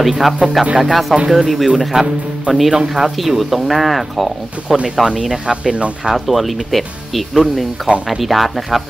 วัสดีครับ พบกับกาก้าซ็อกเกอร์รีวิวนะครับ วันนี้รองเท้าที่อยู่ตรงหน้าของทุกคนในตอนนี้นะครับ เป็นรองเท้าตัวลิมิเต็ดอีกรุ่นหนึ่งของ Adidas นะครับ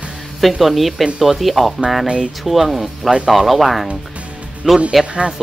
ซึ่งตัวนี้เป็นตัวที่ออกมาในช่วงรอยต่อระหว่างรุ่น F50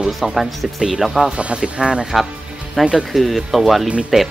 2014 แล้วก็ 2015 นะครับ นั่นก็คือตัว Limited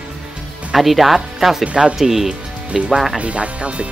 Adidas 99G หรือว่า Adidas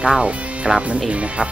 99 กราฟนั่นเองนะครับ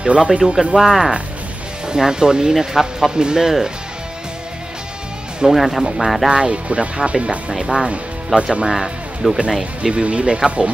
เดี๋ยวเราไปดูกันว่า งานตัวนี้นะครับ Top Miller โรงงานทำออกมาได้คุณภาพเป็นแบบไหนบ้าง เราจะมาดูกันในรีวิวนี้เลยครับผม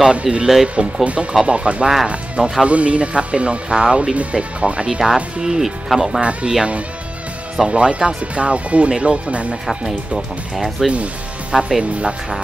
ก่อนอื่นเลยผมคงต้องขอบอกก่อนว่ารองเท้ารุ่นนี้นะครับ เป็นรองเท้าลิมิเต็ดของ Adidas ที่ทำออกมาเพียง 299 คู่ในโลกเท่านั้นนะครับ ในตัวของแท้ซึ่งถ้าเป็นราคา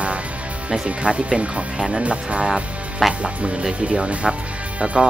ในสินค้าที่เป็นของแท้นั้นราคา แตะหลักหมื่นเลยทีเดียวนะครับ แล้วก็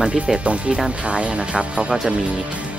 มันพิเศษตรงที่ด้านท้ายนะครับเขาก็จะมี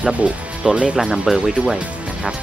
ระบุตัวเลขลานัมเบอร์ไว้ด้วยนะครับ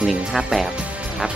158 ครับ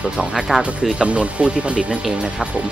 ส่วน 259 ก็คือจำนวนคู่ที่ผลิตนั่นเองนะครับผม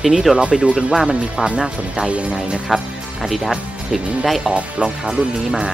ทีนี้เดี๋ยวเราไปดูกันว่ามันมีความน่าสนใจยังไงนะครับ Adidas ถึงได้ออกรองเท้ารุ่นนี้มา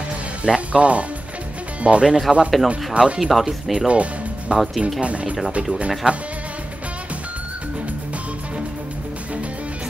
และก็บอกด้วยนะครับว่าเป็นรองเท้าที่เบาที่สุดในโลก เบาจริงแค่ไหนเดี๋ยวเราไปดูกันนะครับ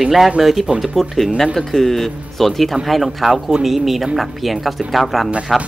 สิ่งแรกเลยที่ผมจะพูดถึงนั่นก็คือ ส่วนที่ทำให้รองเท้าคู่นี้มีน้ำหนักเพียง 99 กรัมนะครับ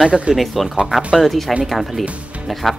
นั่นก็คือในส่วนของ upper ที่ใช้ในการผลิตนะครับ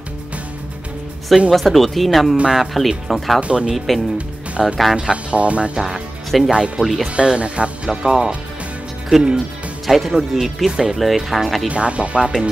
ซึ่งวัสดุที่นำมาผลิตรองเท้าตัวนี้เป็นการถักทอมาจากเส้นใยโพลีเอสเตอร์นะครับ แล้วก็ขึ้นใช้เทคโนโลยีพิเศษเลยทาง Adidas บอกว่าเป็น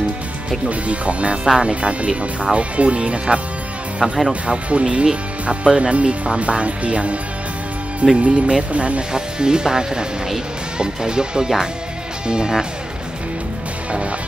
เทคโนโลยีของ NASA ในการผลิตรองเท้าคู่นี้นะครับทำให้รองเท้าคู่นี้ upper นั้นมีความบางเพียง 1มิลิเมตรเท่านั้นนะครับ นี้บางขนาดไหน ผมจะยกตัวอย่างนี่นะฮะ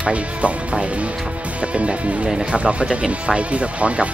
ไฟส่องไฟนี่ครับ จะเป็นแบบนี้เลยนะครับ เราก็จะเห็นไฟที่สะท้อนกับ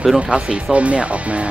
พื้นรองเท้าสีส้มเนี่ยออกมา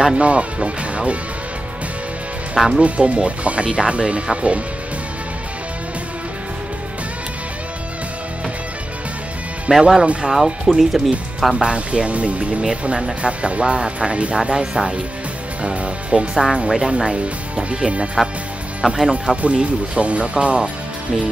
ด้านนอกรองเท้า ตามรูปโปรโมทของ Adidas เลยนะครับผมแม้ว่ารองเท้าคู่นี้จะมีความบางเพียง 1มิลิเมตรเท่านั้นนะครับ แต่ว่าทาง Adidas ได้ใส่ โครงสร้างไว้ด้านในอย่างที่เห็นนะครับทำให้รองเท้าคู่นี้อยู่ทรง แล้วก็มี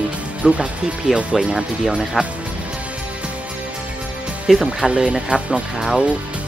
รูปลักษณ์ที่เพียวสวยงามทีเดียวนะครับ ที่สำคัญเลยนะครับรองเท้า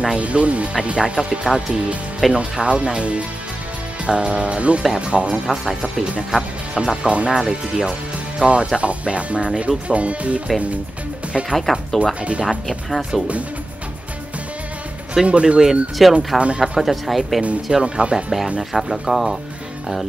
ในรุ่น Adidas 99G เป็นรองเท้าในรูปแบบของรองเท้าสายสปีดนะครับสำหรับกองหน้าเลยทีเดียว ก็จะออกแบบมาในรูปทรงที่เป็นคล้ายๆกับตัว Adidas F50 ซึ่งบริเวณเชือกรองเท้านะครับก็จะใช้เป็นเชือกรองเท้าแบบแบนนะครับแล้วก็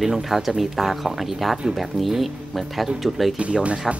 ลิ้นรองเท้าจะมีตาของ Adidas อยู่แบบนี้เหมือนแท้ทุกจุดเลยทีเดียวนะครับ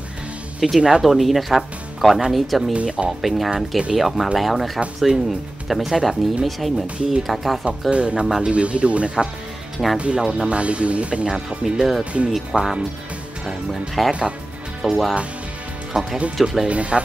จริงๆแล้วตัวนี้นะครับก่อนหน้านี้จะมีออกเป็นงานเกรด A ออกมาแล้วนะครับ ซึ่งจะไม่ใช่แบบนี้ไม่ใช่เหมือนที่กาก้าซ็อกเกอร์นำมารีวิวให้ดูนะครับ งานที่เรานำมารีวิวนี้เป็นงานท็อปมิลเลอร์ที่มีความเเหมือนแท้กับตัวของแท้ทุกจุดเลยนะครับ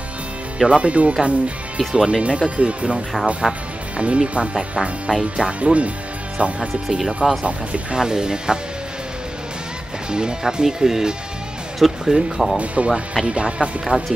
เดี๋ยวเราไปดูกันอีกส่วนหนึ่งนั่นก็คือพื้นรองเท้าครับ อันนี้มีความแตกต่างไปจากรุ่น 2014 แล้วก็ 2015 เลยนะครับ แบบนี้นะครับนี่คือชุดพื้นของตัว Adidas 99G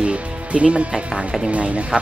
ทีนี้มันแตกต่างกันยังไงนะครับ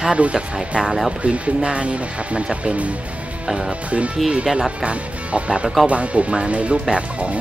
ถ้าดูจากสายตาแล้วพื้นครึ่งหน้านี้นะครับ มันจะเป็นพื้นที่ได้รับการออกแบบแล้วก็วางปุ่มมาในรูปแบบของ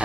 อ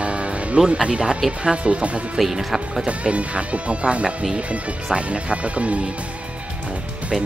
รุ่น Adidas F50 2014 นะครับ ก็จะเป็นฐานปุ่มกว้างๆแบบนี้เป็นปุ่มใสนะครับ แล้วก็มีเป็น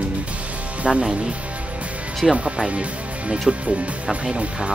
ด้านในนี้เชื่อมเข้าไปในในชุดปุ่มทำให้รองเท้า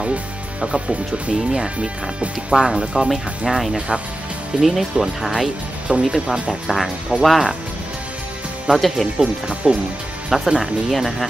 แล้วก็ปุ่มชุดนี้เนี่ยมีฐานปุ่มที่กว้างแล้วก็ไม่หักง่ายนะครับ ทีนี้ในส่วนท้ายตรงนี้เป็นความแตกต่าง เพราะว่าเราจะเห็นปุ่มสามปุ่มลักษณะนี้นะฮะ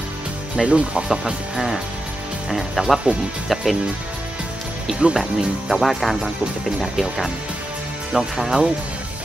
ในรุ่นของ 2015อ่าแต่ว่าปุ่มจะเป็นอีกรูปแบบหนึ่งแต่ว่าการวางปุ่มจะเป็นแบบเดียวกันรองเท้า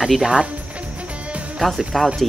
Adidas 99G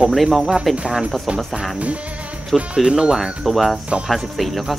ผมเลยมองว่าเป็นการผสมผสานชุดพื้นระหว่างตัว 2014 แล้วก็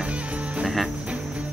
2015 นะฮะ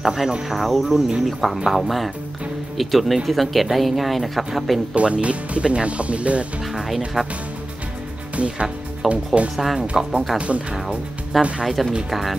ทำให้รองเท้ารุ่นนี้มีความเบามาก อีกจุดหนึ่งที่สังเกตได้ง่ายๆนะครับ ถ้าเป็นตัวนี้ที่เป็นงานท็อปมิลเลอร์ท้ายนะครับ นี่ครับ ตรงโครงสร้างเกาะป้องกันส้นเท้า ด้านท้ายจะมีการ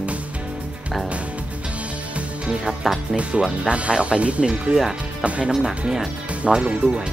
นี่ครับตัดในส่วนด้านท้ายออกไปนิดนึงเพื่อทำให้น้ำหนักเนี่ยน้อยลงด้วย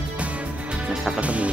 นะครับแล้วก็มี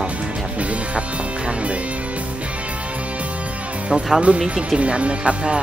ต่อมาแบบนี้นะครับสองข้างเลยรองเท้ารุ่นนี้จริง ๆ นั้นนะครับ ถ้า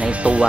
ในตัว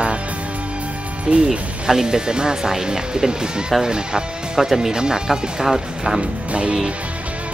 ที่คาริมเบเซม่าใส่เนี่ยที่เป็นพรีเซนเตอร์นะครับ ก็จะมีน้ำหนัก 99 กรัมใน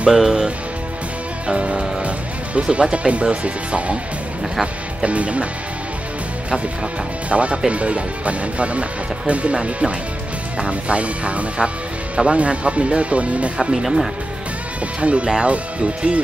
เบอร์รู้สึกว่าจะเป็นเบอร์ 42 นะครับ จะมีน้ำหนัก 99 กรัม แต่ว่าถ้าเป็นเบอร์ใหญ่กว่านั้นก็น้ำหนักอาจจะเพิ่มขึ้นมานิดหน่อยตามไซส์รองเท้านะครับ แต่ว่างานท็อปมิลเลอร์ตัวนี้นะครับมีน้ำหนัก ผมช่างดูแล้วอยู่ที่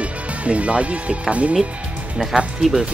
120 กรัมนิดๆนะครับ ที่เบอร์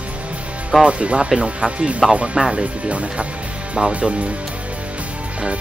41 ก็ถือว่าเป็นรองเท้าที่เบามากๆเลยทีเดียวนะครับ เบาจน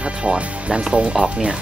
ถ้าถอดดันทรงออกเนี่ย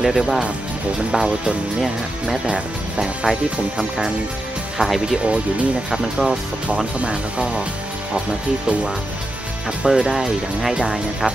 เรียกได้ว่าโหมันเบาจนเนี่ยฮะแม้แต่แสงไฟที่ผมทำการถ่ายวิดีโออยู่นี่นะครับ มันก็สะท้อนเข้ามาแล้วก็ออกมาที่ตัวอัปเปอร์ได้อย่างง่ายดายนะครับ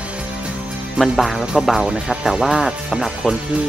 มันบางแล้วก็เบานะครับ แต่ว่าสำหรับคนที่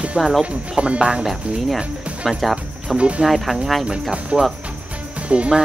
คิดว่าแล้วพอมันบางแบบนี้เนี่ย มันจะชำรุดง่ายพังง่ายเหมือนกับพวก Puma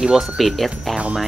Evo Speed SL ไหม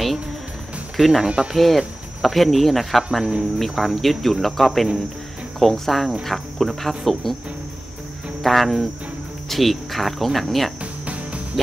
คือหนังประเภทประเภทนี้นะครับ มันมีความยืดหยุ่นแล้วก็เป็นโครงสร้างถักคุณภาพสูง การฉีกขาดของหนังเนี่ย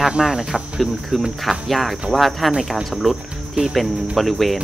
ยากมากนะครับ คือคือมันขาดยาก แต่ว่าถ้าในการชำรุดที่เป็นบริเวณ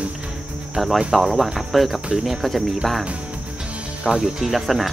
รอยต่อระหว่างอัปเปอร์กับพื้นเนี่ยก็จะมีบ้าง ก็อยู่ที่ลักษณะ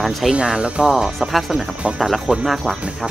การใช้งานแล้วก็สภาพสนามของแต่ละคนมากกว่านะครับ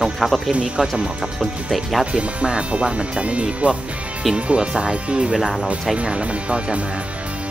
รองเท้าประเภทนี้ก็จะเหมาะกับคนที่เตะหญ้าเทียมมากๆ เพราะว่ามันจะไม่มีพวกหินกรวดทรายที่เวลาเราใช้งานแล้วมันก็จะมา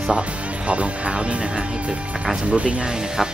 ซอกขอบรองเท้านี่นะฮะให้เกิดอาการชำรุดได้ง่ายนะครับ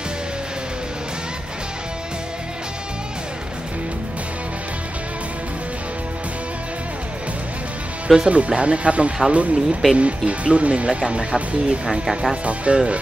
โดยสรุปแล้วนะครับรองเท้ารุ่นนี้เป็นอีกรุ่นหนึ่งแล้วกันนะครับ ที่ทางกา g าซ็อกเกอร์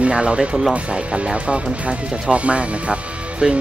ทีมงานเราได้ทดลองใส่กันแล้วก็ค่อนข้างที่จะชอบมากนะครับ ซึ่ง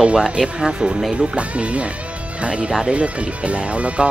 ตัว F50 ในรูปลักษณ์นี้เนี่ยทาง Adidas ได้เลือกผลิตไปแล้ว แล้วก็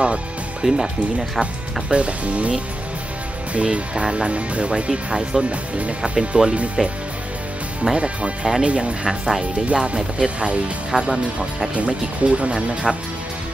พื้นแบบนี้นะครับ upper แบบนี้มีการรันน้ำเพอไว้ที่ท้ายส้นแบบนี้นะครับ เป็นตัวลิมิเต็ดแม้แต่ของแท้เนี่ยยังหาใส่ได้ยากในประเทศไทย คาดว่ามีของแท้เพียงไม่กี่คู่เท่านั้นนะครับ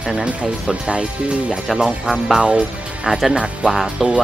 ดังนั้นใครสนใจที่อยากจะลองความเบา อาจจะหนักกว่าตัว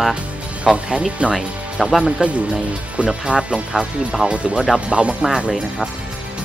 ของแท้นิดหน่อย แต่ว่ามันก็อยู่ในคุณภาพรองเท้าที่เบาถือว่าดับเบามากๆเลยนะครับ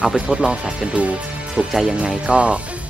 เอาไปทดลองใส่กันดู ถูกใจยังไงก็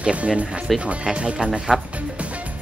เก็บเงินหาซื้อของแท้ใช้กันนะครับ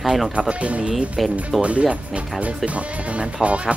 ให้รองเท้าประเภทนี้เป็นตัวเลือกในการเลือกซื้อของแท้เท่านั้นพอครับ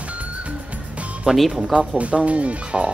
วันนี้ผมก็คงต้องขอ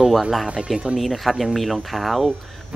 ตัวลาไปเพียงเท่านี้นะครับ ยังมีรองเท้า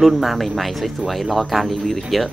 รุ่นมาใหม่ๆ สวยๆ รอการรีวิวอีกเยอะ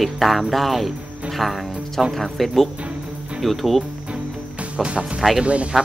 ติดตามได้ทางช่องทาง Facebook YouTube กด Subscribe กันด้วยนะครับ